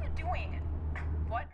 are you doing? What?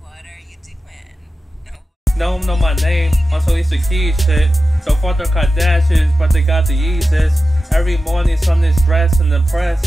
What are you doing? No one know my name on some Lisa Keys shit. Don't fuck the Kardashians, but they got the Yeezus. Every morning, something's dressed in the press.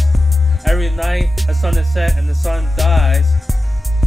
Every night, a sun is set and the sun dies.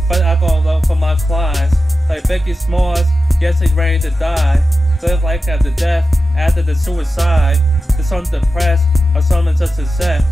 But I go look for my clients. Like Biggie Smalls, yes, he's ready to die. Live like after death, after the suicide. The some depressed, or some is just a set.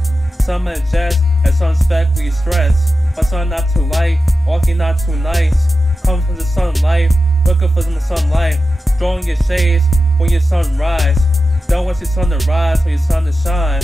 Some is just, and some speckly stress. But some not too light, walking not too nice. Come from the sunlight, looking for some sunlight. Drawing your shades when your sun rise. Don't want your sun to rise when your sun to shine.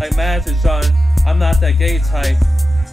Like Magic Johnson, I'm not that gay type.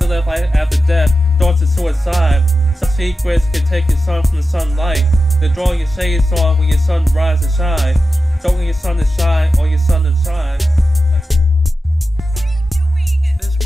To live life after death, thoughts of suicide. Some secrets can take your sun from the sunlight. They're drawing your shades on when your sun rise and shine. Don't want your sun to shine or your sun to shine.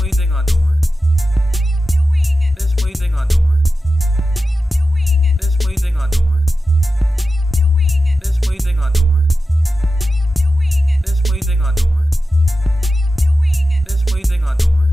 What you think I'm doing? This what you think I'm doing? This what you think I'm doing? This what you think I'm doing? This what you think I'm doing? This what you think I'm doing?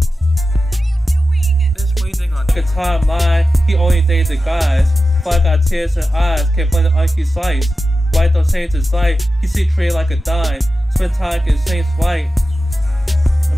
This what you think I'm doing? Mine, he only dated guys. Fly got tears in eyes, can't blame the unky slice. White don't change his he see trade like a dime. Spend time get change white.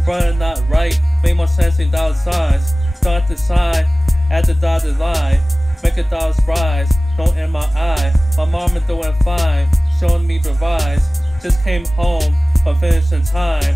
Brother not right, make more sense in dollar signs. Start to sign, at the dotted line. Make a dollar's rise, don't in my eye. My mama doing fine, showing me rise. Just came home from finishing time.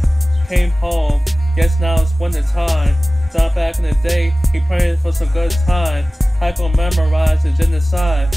Came home, yes now it's winter time. Down back in the day, he praying for some good time. I gon' memorize the genocide.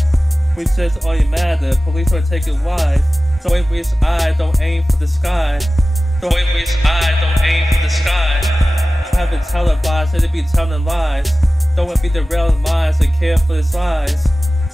We just only matter, police take it wide. Don't wait with eye, don't aim for the sky. Don't wait with eye, don't aim for the sky. Have it televised, it'd be telling lies. Don't want to be the real minds and care for his lies.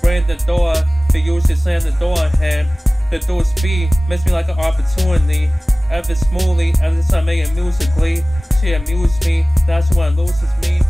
Ran the door, they usually slam the door him. The door speed, makes me like an opportunity. Ever smoothly, every time it musically. She amused me, that's she wanna lose me.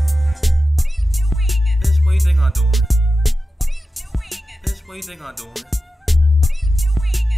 This what you think I'm doing? This what you think I'm doing?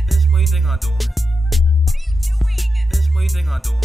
This what you think I'm doing? This what you think I'm doing?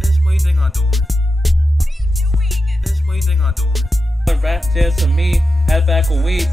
This what you think I'm doing? This what you think I'm doing? The rap dance to me, had back a week.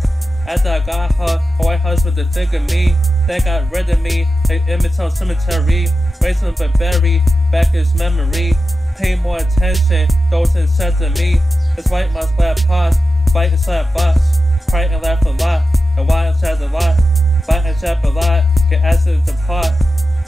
After I got her, her white husband to think of me. They got rid of me, they imitate cemetery. Racing but bury back his memory. Pay more attention, those inside to me. It's like my slap pots, fight inside box. Cry and laugh a lot, and why inside a lot. Fight and chap a lot, get acid to pot.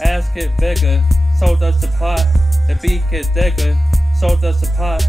Ass get bigger, so does the pot. The beat get bigger, so does the pot.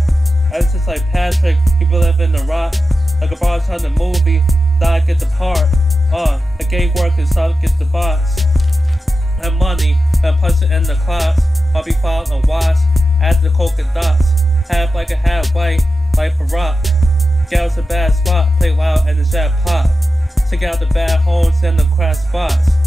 Ever since like Patrick, he believe in the rock. Like a boss on the movie, that get the part. Uh, the gay worker so gets the box. And money, and punch it in the class. I'll be following a watch after the polka dots. Half like a half white, like Barack. Gals a bad spot, play loud and the jet pot. Take out the bad homes and the crap spots.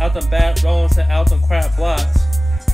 Out the bad roads and out the crap blocks.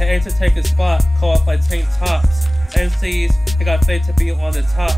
And aim to take a spot, call up like tank tops. MCs, they got faith to be on the top.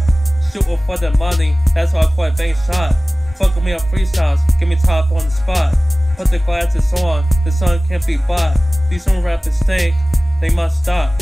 Shooting for the money, that's why I call it bank shot. Fucking me up freestyles, give me top on the spot. Put the glasses on, the sun can't be bought. These some rappers stink, they must stop.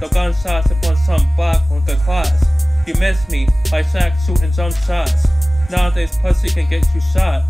The gunshots upon some block on the clocks. You miss me, like Shaq shooting jump shots. Nowadays, pussy can get you shot.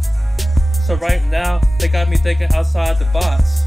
So right now, they got me thinking outside the box.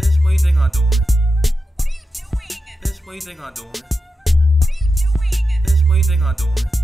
This what you think I'm doing? This what you think I'm doing?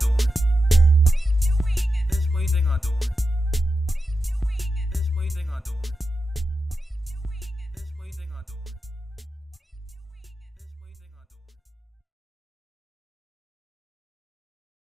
This